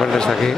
ver desde aquí.